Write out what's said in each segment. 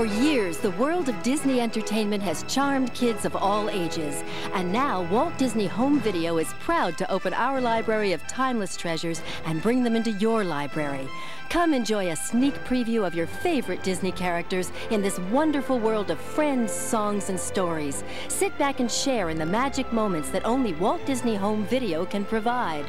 For years, the world of Disney entertainment has charmed kids of all ages. And now, Walt Disney Home Video is proud to open our library of timeless treasures and bring them into your library. Come enjoy a sneak preview of your favorite Disney characters in this wonderful world of friends, songs, and stories. Sit back and share in the magic moments that only Walt Disney Home Video can provide.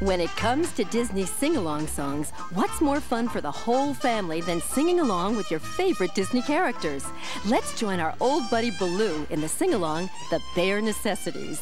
When it comes to Disney sing-along songs, what's more fun for the whole family than singing along with your favorite Disney characters? Let's join our old buddy Baloo in the sing-along, The Bare Necessities.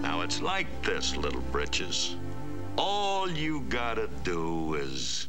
Now it's like this, little britches. All you gotta do is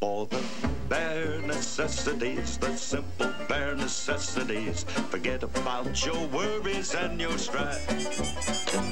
for the bare necessities, the simple bare necessities. Forget about your worries and your strife.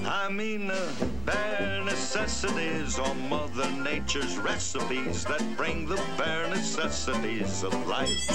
I mean the bare necessities are Mother Nature's recipes that bring the bare necessities of life.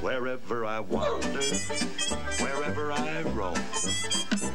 Wherever I wander, wherever I roam,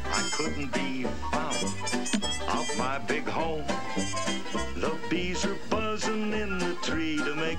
I couldn't be found of my big home. The bees are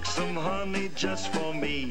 make some honey just for me.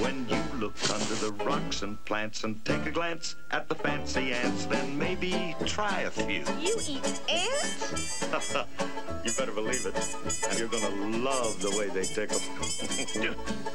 When you look under the rocks and plants and take a glance at the fancy ants, then maybe try a few. You eat ants? you better believe it. And you're gonna love the way they tickle.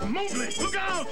Mowgli, look out!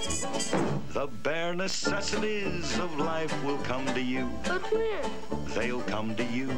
The bare necessities of life will come to you. But where? They'll come to you.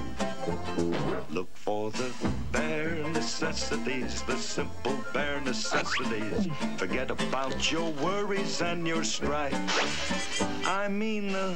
Look for the bare necessities, the simple bare necessities. Forget about your worries and your strife. I mean the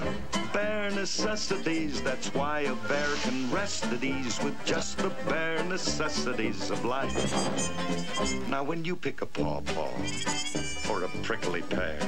bare necessities. That's why a bear can rest at ease with just the bare necessities of life. Now, when you pick a pawpaw or a prickly pear,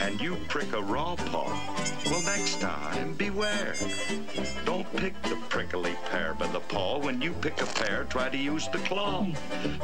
and you prick a raw paw, well, next time, beware. Don't pick the prickly pear by the paw. When you pick a pear, try to use the claw.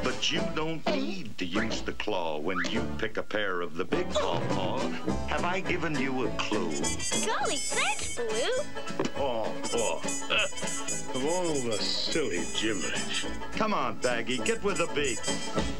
But you don't need to use the claw when you pick a pear of the big pawpaw. Have I given you a clue? Golly, thanks, Baloo. Paw, paw. Of all the silly gibberish. Come on, Baggy, get with the beat.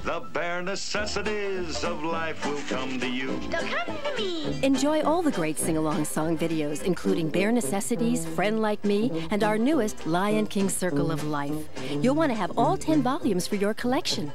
The bare necessities of life will come to you. They'll come to me. Enjoy all the great sing-along song videos, including Bare Necessities, Friend Like Me, and our newest Lion King Circle of Life. You'll want to have all 10 volumes for your collection.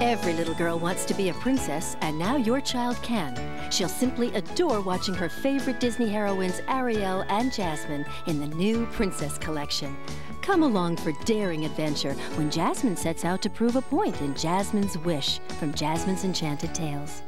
Every little girl wants to be a princess, and now your child can. She'll simply adore watching her favorite Disney heroines Ariel and Jasmine in the new Princess Collection. Come along for daring adventure when Jasmine sets out to prove a point in Jasmine's Wish from Jasmine's Enchanted Tales.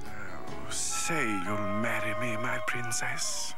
Say you'll marry me, my princess.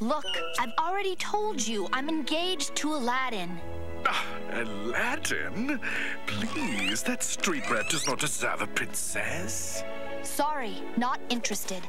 Look, I've already told you I'm engaged to Aladdin. Ah, Aladdin? Please, that street rat does not deserve a princess. Sorry, not interested.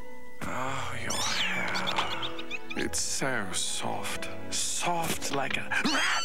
Oh, your hair. It's so soft. Soft like a rat!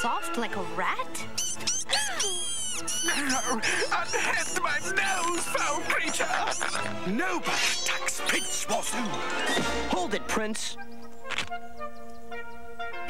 Soft like a rat? Unhand my nose, foul creature! Nobody attacks Prince Wazoo! Hold it, Prince.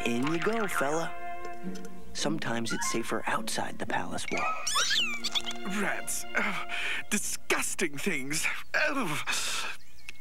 In you go, fella. Sometimes it's safer outside the palace wall. Rats. Oh, disgusting things. Oh,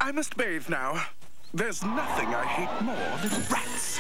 I must bathe now. There's nothing I hate more than rats.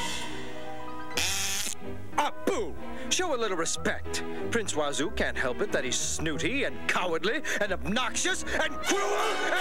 Apu! Show a little respect. Prince Wazoo can't help it that he's snooty and cowardly and obnoxious and cruel and...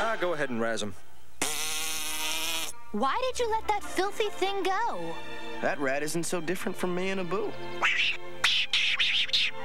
Ah, go ahead and razz him. Why did you let that filthy thing go? That rat isn't so different from me and Abu.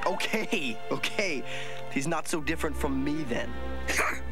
Okay, okay. He's not so different from me then.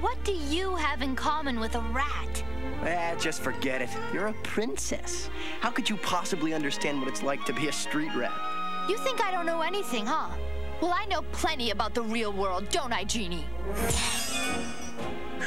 What do you have in common with a rat? Eh, just forget it. You're a princess. How could you possibly understand what it's like to be a street rat? You think I don't know anything, huh? Well, I know plenty about the real world, don't I, Genie?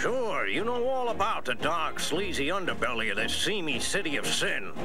Sure, you know all about the dark, sleazy underbelly of this seamy city of sin.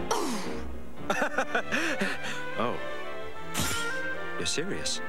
Oh. You're serious?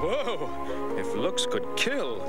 Whoa! If looks could kill.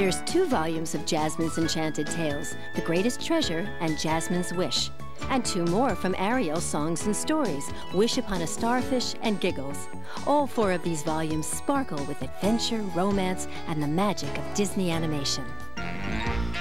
There's two volumes of Jasmine's Enchanted Tales, The Greatest Treasure and Jasmine's Wish. And two more from Ariel's Songs and Stories Wish Upon a Starfish and Giggles. All four of these volumes sparkle with adventure, romance, and the magic of Disney animation.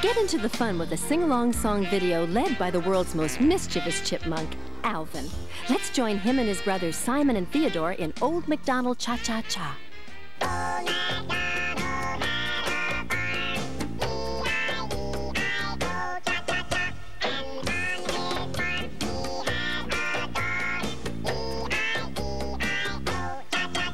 Get into the fun with a sing along song video led by the world's most mischievous chipmunk, Alvin. Let's join him and his brothers Simon and Theodore in Old MacDonald Cha Cha Cha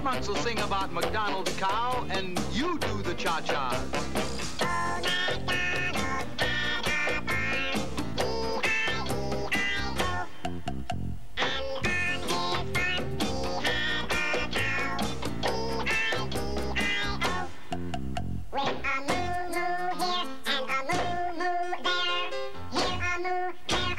chipmunks will sing about McDonald's cow, and you do the cha-chas.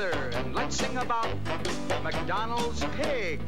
Together, and let's sing about McDonald's pig.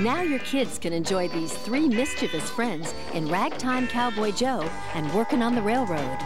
Now your kids can enjoy these three mischievous friends in Ragtime Cowboy Joe and Working on the Railroad.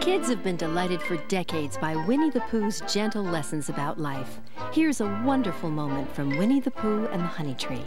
Kids have been delighted for decades by Winnie the Pooh's gentle lessons about life. Here's a wonderful moment from Winnie the Pooh and the Honey Tree.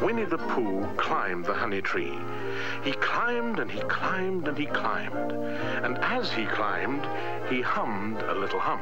Winnie the Pooh climbed the honey tree. He climbed and he climbed and he climbed. And as he climbed, he hummed a little hum.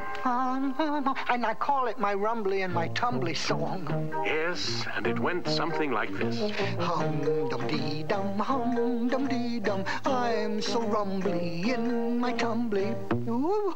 And I call it my rumbly and my tumbly song. Yes, and it went something like this. Hum dum dee dum, hum dum dee dum. I'm so rumbly in my tumbly. Ooh.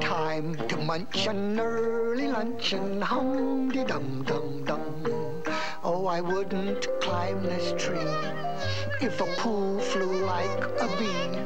Time to munch an early luncheon. Hum dee dum dum dum. I wouldn't climb this tree if a poo flew like a bee.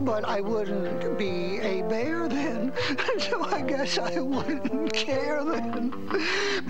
But I wouldn't be a bear then, so I guess I wouldn't care then.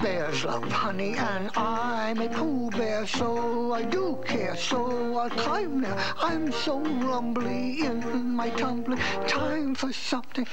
Bears love honey, and I'm a pooh bear, so I do care. So I'll climb now. I'm so rumbly in my tumbly. Time for something,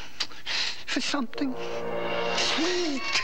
for something sweet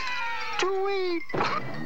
to eat.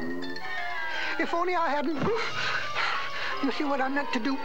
If only I hadn't. You see what I meant to do?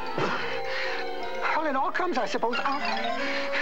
Well, it all comes, I suppose, out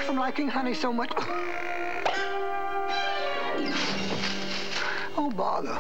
from liking honey so much. Oh, bother.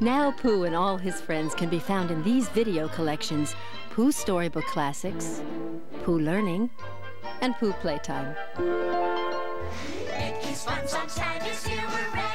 Now Pooh and all his friends can be found in these video collections Pooh Storybook Classics, Pooh Learning, and Pooh Playtime.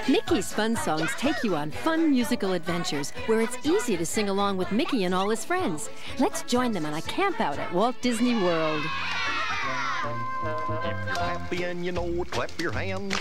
Mickey's Fun Songs time is here, we're ready. Mickey's Fun Songs take you on fun musical adventures where it's easy to sing along with Mickey and all his friends. Let's join them on a camp out at Walt Disney World. If you're happy and you know it, clap your hands.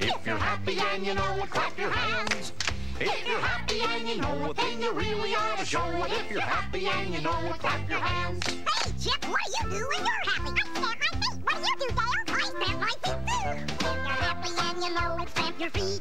If you're happy and you know it, clap your hands. If you're happy and you know it, then you really ought to show it. If you're happy and you know it, clap your hands. Hey, Chip, what do you do when you're happy? I stamp my feet. What do you do, Dale? I stamp my feet too. If you're happy and you know it, stamp your feet.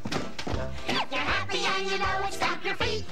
If you're happy and you know it, stamp your feet.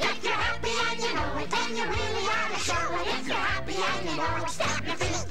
If you're happy and you know it, then you really ought to show it. If you're happy and you know it, stamp your feet.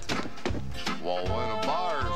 Well, when a buyer's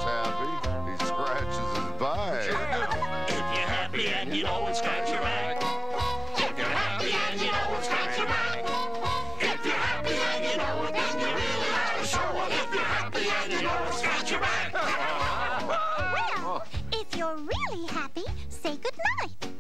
if you're really happy, say goodnight.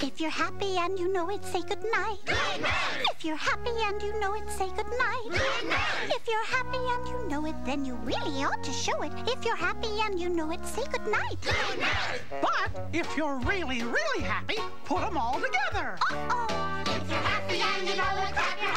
If you're you're happy and you know it, say good night. Good night. If you're happy and you know it, say good night. Good night. If you're happy and you know it, then you really ought to show it. If you're happy and you know it, say good night. Good night. But if you're really, really happy, put them all together. Uh-oh. If you're happy and you know it, clap your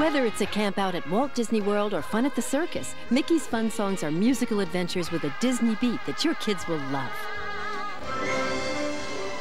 Whether it's a camp out at Walt Disney World or fun at the circus, Mickey's Fun Songs are musical adventures with a Disney beat that your kids will love.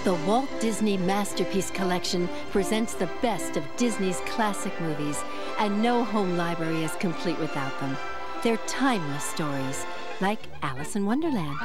The Walt Disney Masterpiece Collection presents the best of Disney's classic movies, and no home library is complete without them. They're timeless stories, like Alice in Wonderland.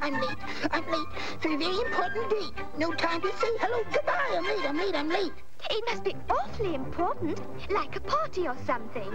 I'm late. I'm late for a very important date. No time to say hello, goodbye. I'm late. I'm late. I'm late. It must be awfully important, like a party or something.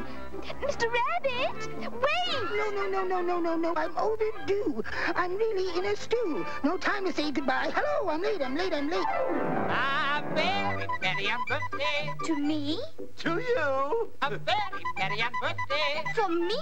Mr. Rabbit, wait! No, no, no, no, no, no, no. I'm overdue. I'm really in a stew. No time to say goodbye. Hello, I'm late. I'm late. I'm late. A very merry birthday. To me? To you. A very merry birthday. For me?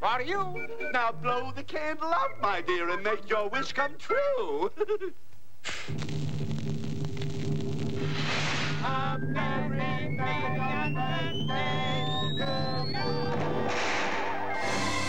For you. Now blow the candle out, my dear, and make your wish come true.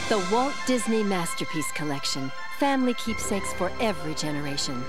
The Walt Disney Masterpiece Collection, family keepsakes for every generation.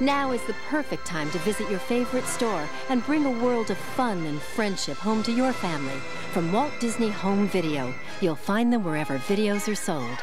Now is the perfect time to visit your favorite store and bring a world of fun and friendship home to your family. From Walt Disney Home Video, you'll find them wherever videos are sold.